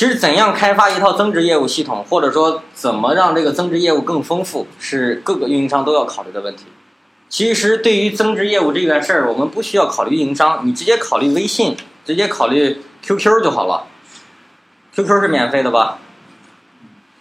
其实怎样开发一套增值业务系统，或者说怎么让这个增值业务更丰富，是各个运营商都要考虑的问题。其实对于增值业务这件事儿，我们不需要考虑运营商，你直接考虑微信，直接考虑 QQ 就好了。QQ 是免费的吧？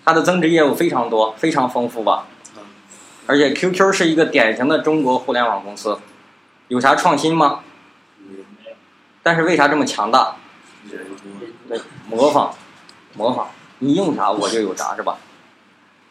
它的增值业务非常多，非常丰富吧？而且 QQ 是一个典型的中国互联网公司，有啥创新吗？但是为啥这么强大？对，模仿，模仿，你用啥 我就有啥是吧？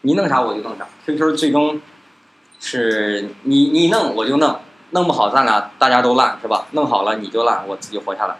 你弄啥我就弄啥。QQ 最终是你你弄我就弄，弄不好咱俩大家都烂是吧？弄好了你就烂，我自己活下来。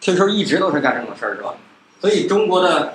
QQ 一直都是干这种事儿是吧？所以中国的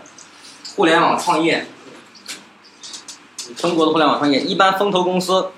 互联网创业。中国的互联网创业，一般风投公司，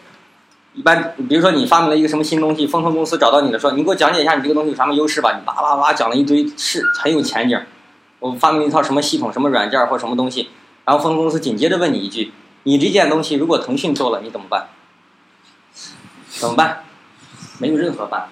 一般比如说你发明了一个什么新东西，风投公司找到你的说，你给我讲解一下你这个东西有什么优势吧。你叭叭叭讲了一堆，是很有前景。我发明一套什么系统、什么软件或什么东西，然后分公司紧接着问你一句：你这件东西如果腾讯做了，你怎么办？怎么办？没有任何办，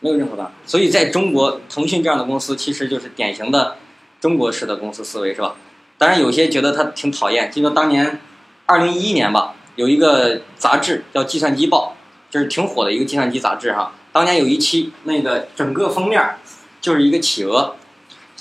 没有任何办。所以在中国，腾讯这样的公司其实就是典型的中国式的公司思维，是吧？当然有些觉得他挺讨厌，就说当年。二零一一年吧，有一个杂志叫《计算机报》，就是挺火的一个计算机杂志哈。当年有一期，那个整个封面就是一个企鹅，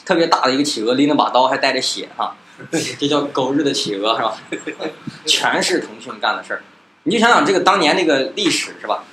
特别大的一个企鹅，拎了把刀，还带着血哈。这叫狗日的企鹅是吧？全是腾讯干的事儿。你就想想这个当年那个历史是吧？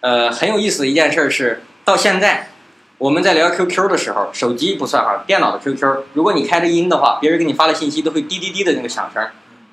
呃，很有意思的一件事是，到现在我们在聊 QQ 的时候，手机不算哈，电脑的 QQ，如果你开着音的话，别人给你发的信息都会滴滴滴的那个响声。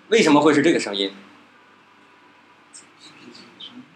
为什么会是这个声音？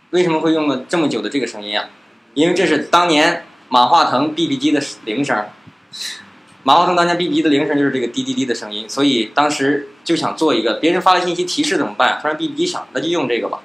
为什么会用了这么久的这个声音啊？因为这是当年马化腾 BB 机的铃声。马化腾当年 BB 的铃声就是这个滴滴滴的声音，所以当时就想做一个，别人发了信息提示怎么办？突然 BB 机响，那就用这个吧。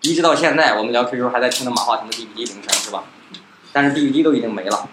一直到现在，我们聊 QQ 还在听着马化腾的 BB 机铃声，是吧？但是 BB 机都已经没了。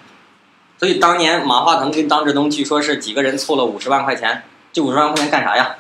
所以当年马化腾跟张志东据说是几个人凑了五十万块钱，这五十万块钱干啥呀？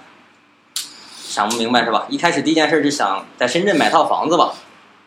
想不明白是吧？一开始第一件事就想在深圳买套房子吧，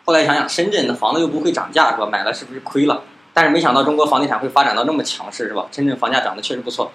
后来想想深圳的房子又不会涨价是吧？买了是不是亏了？但是没想到中国房地产会发展到那么强势是吧？深圳房价涨得确实不错。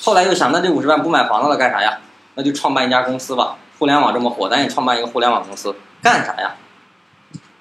后来又想，那这五十万不买房子了干啥呀？那就创办一家公司吧。互联网这么火，咱也创办一个互联网公司，干啥呀？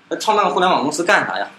那创办个互联网公司干啥呀？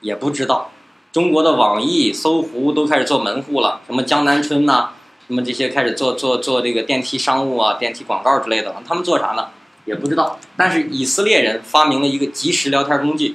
也不知道。中国的网易、搜狐都开始做门户了，什么江南春呐。什么这些开始做做做这个电梯商务啊、电梯广告之类的，他们做啥呢？也不知道。但是以色列人发明了一个即时聊天工具，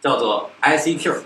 叫做 ICQ，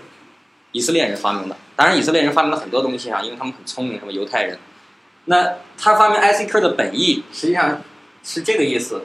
以色列人发明的。当然，以色列人发明了很多东西啊，因为他们很聪明，什么犹太人。那他发明 ICQ 的本意实际上是这个意思，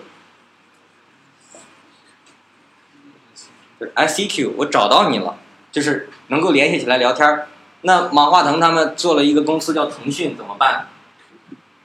就是 ICQ，我找到你了，就是能够联系起来聊天。那马化腾他们做了一个公司叫腾讯，怎么办？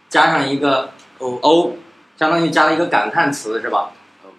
加上一个 O，相当于加了一个感叹词是吧？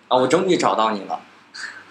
啊，我终于找到你了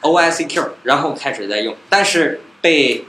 ，O I C Q，然后开始在用，但是被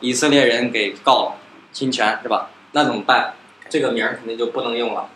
以色列人给告了侵权是吧？那怎么办？这个名儿肯定就不能用了，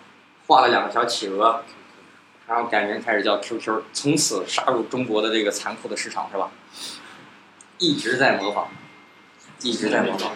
画了两个小企鹅，然后改名开始叫 Q Q，从此杀入中国的这个残酷的市场是吧？一直在模仿，一直在模仿。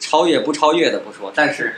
超越不超越的不说，但是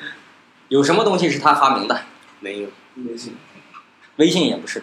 有什么东西是他发明的？没有微信，微信也不是，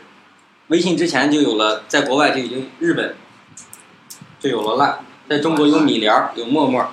微信之前就有了，在国外就已经日本就有了烂，在中国有米聊，有陌陌，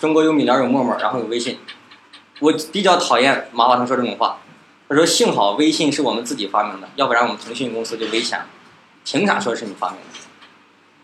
中国有米聊有陌陌，然后有微信。我比较讨厌马化腾说这种话，他说幸好微信是我们自己发明的，要不然我们腾讯公司就危险了。凭啥说是你发明的？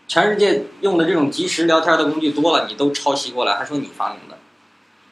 全世界用的这种即时聊天的工具多了，你都抄袭过来，还说你发明的。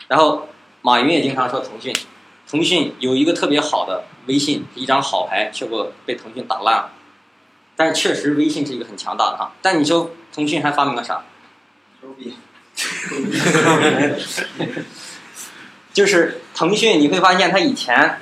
然后马云也经常说腾讯，腾讯有一个特别好的微信，一张好牌，结果被腾讯打烂了。但是确实微信是一个很强大的哈。但你说腾讯还发明了啥？手笔。就是腾讯，你会发现它以前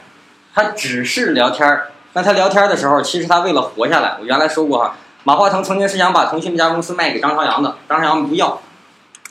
它只是聊天儿，那它聊天的时候，其实它为了活下来，我原来说过哈。马化腾曾经是想把腾讯这家公司卖给张朝阳的，张朝阳不要，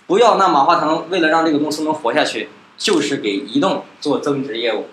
不要。那马化腾为了让这个公司能活下去，就是给移动做增值业务，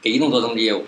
给移动做增值业务。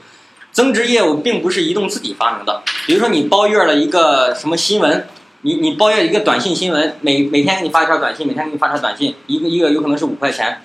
增值业务并不是移动自己发明的。比如说你包月了一个什么新闻，你你包月一个短信新闻，每每天给你发一条短信，每天给你发条短信，一个一个有可能是五块钱。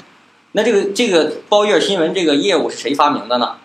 那这个这个包月新闻这个业务是谁发明的呢？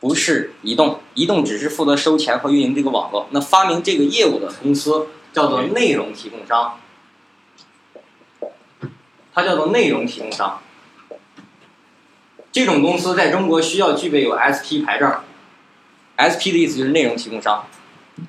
不是移动，移动只是负责收钱和运营这个网络。那发明这个业务的公司叫做内容提供商，它叫做内容提供商。这种公司在中国需要具备有 SP 牌照，SP 的意思就是内容提供商。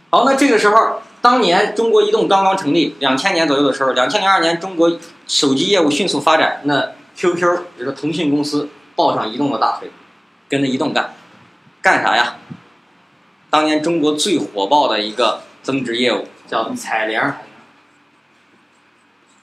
好，那这个时候，当年中国移动刚刚成立，两千年左右的时候，两千零二年中国手机业务迅速发展，那 QQ，也就是腾讯公司抱上移动的大腿，跟着移动干，干啥呀？当年中国最火爆的一个增值业务叫彩铃，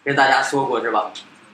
跟大家说过是吧？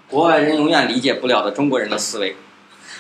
国外人永远理解不了的中国人的思维。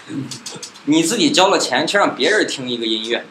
你自己交了钱，却让别人听一个音乐，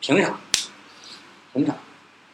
凭啥？凭啥？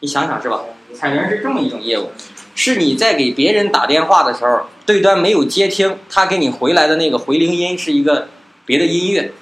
你想想是吧？彩铃是这么一种业务，是你在给别人打电话的时候，对端没有接听，他给你回来的那个回铃音是一个别的音乐。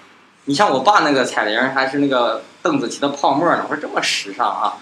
你像我爸那个彩铃，还是那个邓紫棋的《泡沫》呢。我说这么时尚啊！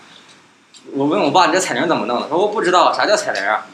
我问我爸，你这彩铃怎么弄的？说我不知道，啥叫彩铃啊？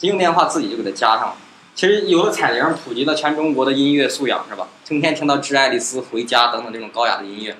用电话自己就给它加上了。其实有了彩铃，普及了全中国的音乐素养，是吧？成天听到《致爱丽丝》《回家》等等这种高雅的音乐，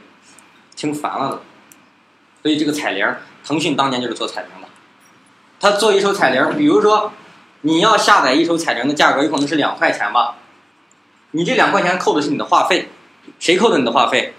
听烦了都。所以这个彩铃，腾讯当年就是做彩铃的。他做一首彩铃，比如说你要下载一首彩铃的价格有可能是两块钱吧，你这两块钱扣的是你的话费，谁扣的你的话费？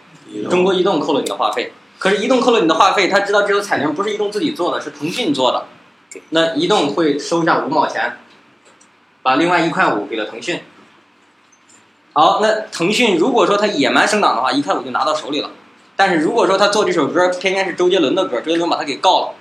中国移动扣了你的话费。可是移动扣了你的话费，他知道这首彩铃不是移动自己做的，是腾讯做的，那移动会收下五毛钱。把另外一块五给了腾讯。好，那腾讯如果说他野蛮生长的话，一块五就拿到手里了。但是如果说他做这首歌偏偏是周杰伦的歌，周杰伦把他给告了，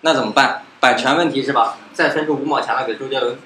那怎么办？版权问题是吧？再分出五毛钱来给周杰伦，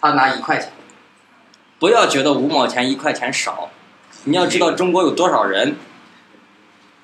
他拿一块钱。不要觉得五毛钱一块钱少，你要知道中国有多少人，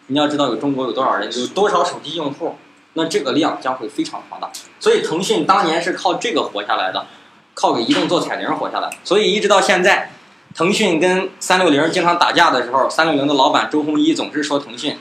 你要知道有中国有多少人，有多少手机用户。那这个量将会非常庞大，所以腾讯当年是靠这个活下来的，靠给移动做彩铃活下来。所以一直到现在，腾讯跟三六零经常打架的时候，三六零的老板周鸿祎总是说腾讯：“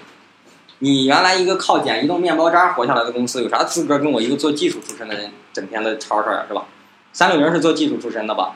你原来一个靠捡移动面包渣活下来的公司，有啥资格跟我一个做技术出身的人整天的吵吵呀，是吧？”三六零是做技术出身的吧？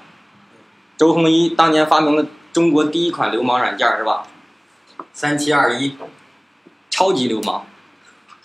周鸿祎当年发明了中国第一款流氓软件是吧？三七二一，超级流氓。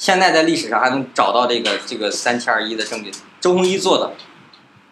现在在历史上还能找到这个这个三七二一的证据，周鸿祎做的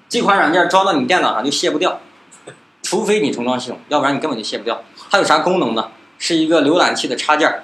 这款软件装到你电脑上就卸不掉，除非你重装系统，要不然你根本就卸不掉。它有啥功能呢？是一个浏览器的插件。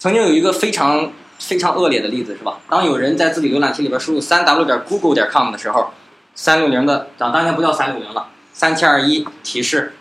曾经有一个非常非常恶劣的例子是吧？当有人在自己浏览器里边输入三 w 点 google 点 com 的时候，三六零的当当年不叫三六零了，三七二一提示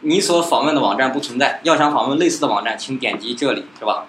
你所访问的网站不存在，要想访问类似的网站，请点击这里，是吧？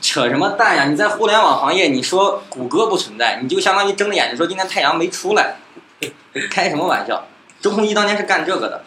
扯什么淡呀！你在互联网行业，你说谷歌不存在，你就相当于睁着眼睛说今天太阳没出来，开什么玩笑？周鸿祎当年是干这个的，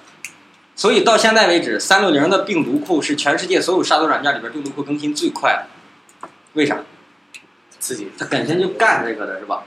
所以到现在为止，三六零的病毒库是全世界所有杀毒软件里边病毒库更新最快的。为啥？自己他本身就干这个的是吧？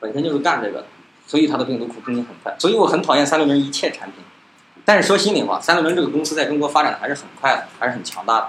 本身就是干这个的，所以它的病毒库更新很快。所以我很讨厌三六零一切产品，但是说心里话，三六零这个公司在中国发展的还是很快的，还是很强大的。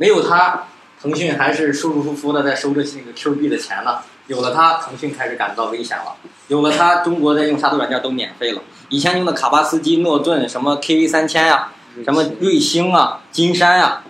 没有它。腾讯还是舒舒服服的在收着那个 Q 币的钱呢。有了它，腾讯开始感到危险了。有了它，中国在用杀毒软件都免费了。以前用的卡巴斯基、诺顿、什么 KV 三千呀，什么瑞星啊、金山呀，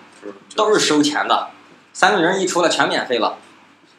都是收钱的。三六零一出来全免费了，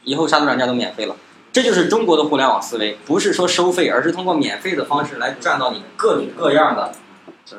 以后杀毒软件都免费了。这就是中国的互联网思维，不是说收费，而是通过免费的方式来赚到你各种各样的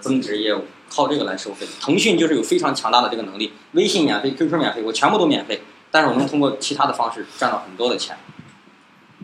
增值业务。靠这个来收费，腾讯就是有非常强大的这个能力。微信免费，QQ 免费，我全部都免费，但是我能通过其他的方式赚到很多的钱。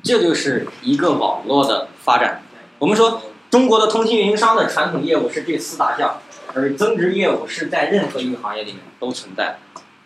这就是一个网络的发展。我们说中国的通信运营商的传统业务是这四大项，而增值业务是在任何一个行业里面都存在。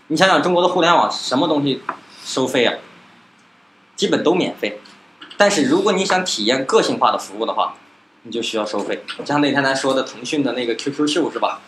你想想中国的互联网什么东西收费啊？基本都免费。但是如果你想体验个性化的服务的话，你就需要收费，就像那天咱说的腾讯的那个 QQ 秀是吧？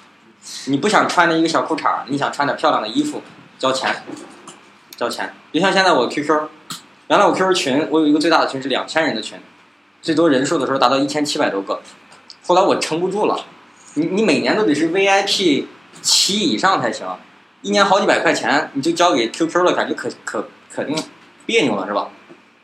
你不想穿那一个小裤衩你想穿点漂亮的衣服，交钱，交钱。就像现在我 QQ，原来我 QQ 群，我有一个最大的群是两千人的群，最多人数的时候达到一千七百多个，后来我撑不住了，你你每年都得是 VIP 七以上才行，一年好几百块钱你就交给 QQ 了，感觉可可肯定别扭了是吧？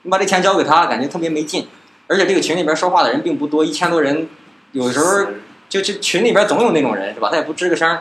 你把这钱交给他，感觉特别没劲。而且这个群里边说话的人并不多，一千多人，有的时候就就群里边总有那种人是吧？他也不吱个声。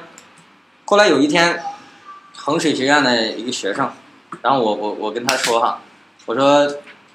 后来有一天，衡水学院的一个学生，然后我我我跟他说哈，我说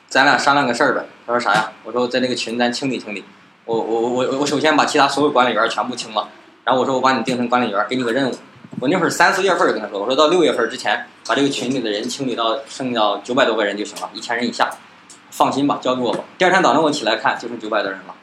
咱俩商量个事儿呗。他说啥呀？我说在那个群咱清理清理。我我我我我首先把其他所有管理员全部清了，然后我说我把你定成管理员，给你个任务。我那会儿三四月份就跟他说，我说到六月份之前把这个群里的人清理到剩下九百多个人就行了，一千人以下，放心吧，交给我吧。第二天早上我起来看，就剩九百多人了，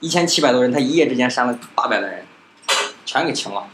一千七百多人，他一夜之间删了八百来人，全给清了。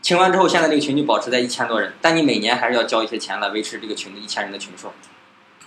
清完之后，现在这个群就保持在一千多人，但你每年还是要交一些钱来维持这个群的一千人的群数。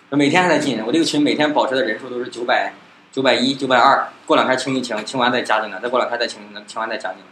每天还在进，我这个群每天保持的人数都是九百、九百一、九百二，过两天清一清，清完再加进来，再过两天再清，清完再加进来，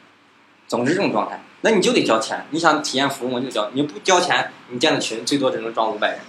总是这种状态。那你就得交钱，你想体验服务我就交，你不交钱，你建的群最多只能装五百人，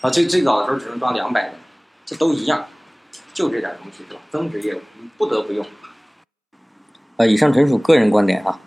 啊，最最早的时候只能装两百人，这都一样，就这点东西是吧？增值业务你不得不用。呃，以上纯属个人观点啊。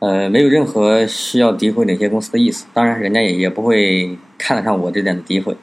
呃，没有任何需要诋毁哪些公司的意思，当然人家也也不会看得上我这点的诋毁。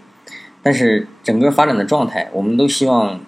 但是整个发展的状态，我们都希望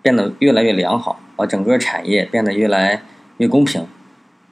变得越来越良好，把整个产业变得越来越公平。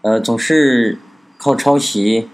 呃，总是靠抄袭，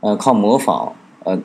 呃，靠模仿，呃，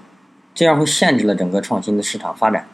这样会限制了整个创新的市场发展。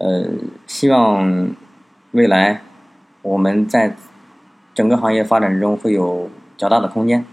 呃，希望未来我们在整个行业发展中会有较大的空间。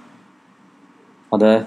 好的，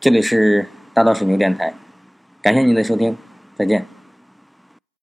这里是大道水牛电台，感谢您的收听，再见。